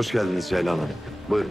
Hoş geldiniz Ceylan Hanım. Buyurun.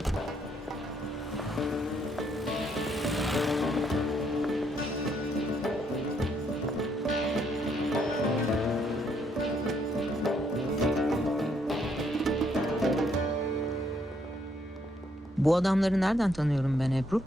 Bu adamları nereden tanıyorum ben Ebru?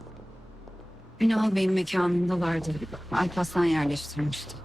Ünal Bey'in mekanında vardı. Alparslan yerleştirmişti.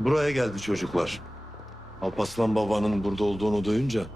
Buraya geldi çocuklar. Alpaslan babanın burada olduğunu duyunca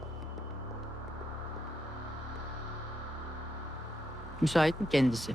Müsait mi kendisi?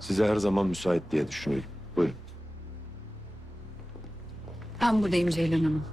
size her zaman müsait diye düşünüyorum. Buyurun. Ben buradayım Ceylan Hanım.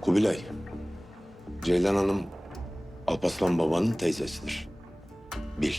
Kubilay. Ceylan Hanım Alpaslan babanın teyzesidir. Bil.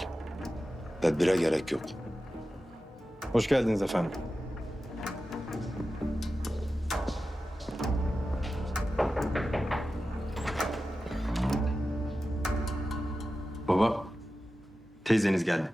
Tedbire gerek yok. Hoş geldiniz efendim. Baba, teyzeniz geldi.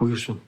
Buyursun.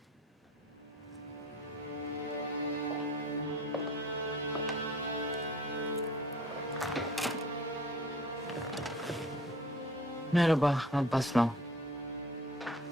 Merhaba Alparslan.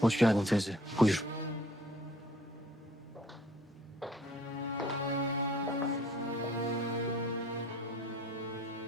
Hoş geldin teyze. Buyur.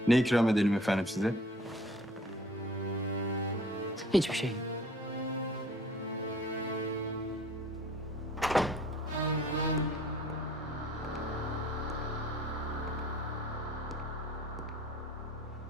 Ne ikram edelim efendim size? Hiçbir şey.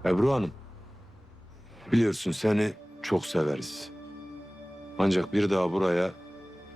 Ebru Hanım. Biliyorsun seni çok severiz. Ancak bir daha buraya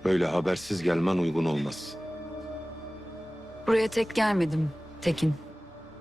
böyle habersiz gelmen uygun olmaz. Buraya tek gelmedim Tekin.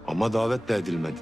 Ama davet de edilmedi.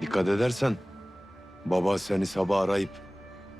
Dikkat edersen baba seni sabah arayıp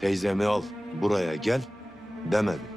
teyzemi al buraya gel demedi.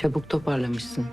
Çabuk toparlamışsın.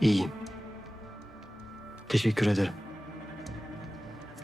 İyiyim. Teşekkür ederim.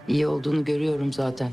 İyi olduğunu görüyorum zaten.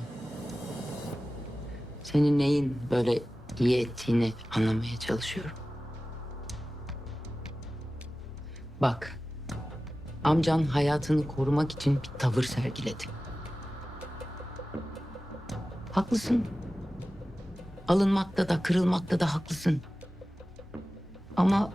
Senin neyin böyle iyi ettiğini anlamaya çalışıyorum. Bak, amcan hayatını korumak için bir tavır sergiledi. Haklısın. Alınmakta da kırılmakta da haklısın. Ama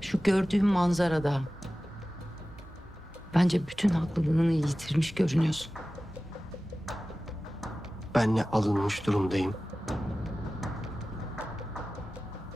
şu gördüğüm manzarada bence bütün haklılığını yitirmiş görünüyorsun. Ben ne alınmış durumdayım.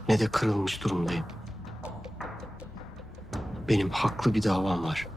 Ne de kırılmış durumdayım. Benim haklı bir davam var.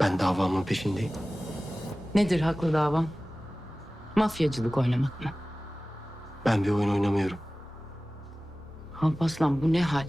Ben davamın peşindeyim. Nedir haklı davam? Mafyacılık oynamak mı? Ben bir oyun oynamıyorum. Alparslan bu ne hal?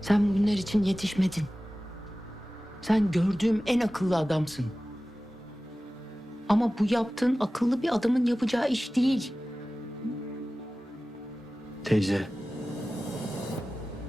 Sen bunlar için yetişmedin. Sen gördüğüm en akıllı adamsın. Ama bu yaptığın akıllı bir adamın yapacağı iş değil. Teyze.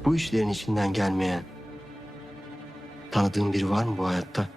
Bu işlerin içinden gelmeyen tanıdığın biri var mı bu hayatta?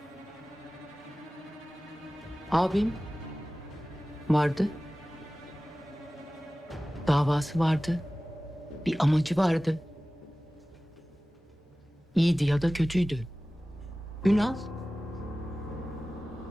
Abim vardı. Davası vardı. Bir amacı vardı. İyiydi ya da kötüydü. Ünal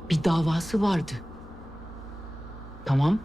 bir davası vardı. Tamam.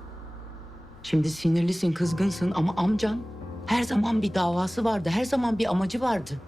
Şimdi sinirlisin, kızgınsın ama amcan her zaman bir davası vardı. Her zaman bir amacı vardı.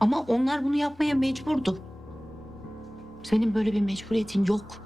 Ama onlar bunu yapmaya mecburdu. Senin böyle bir mecburiyetin yok.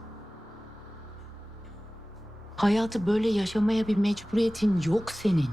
Hayatı böyle yaşamaya bir mecburiyetin yok senin.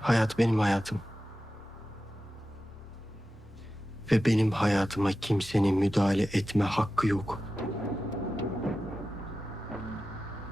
Hayat benim hayatım. Ve benim hayatıma kimsenin müdahale etme hakkı yok.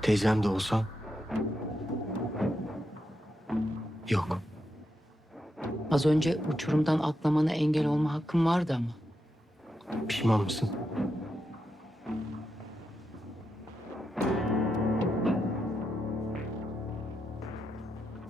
Teyzem de olsam yok. Az önce uçurumdan atlamana engel olma hakkın vardı ama. Pişman mısın?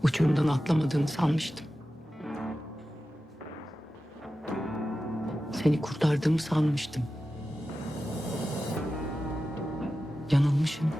Uçurumdan atlamadığını sanmıştım. Seni kurtardığımı sanmıştım. Yanılmışım.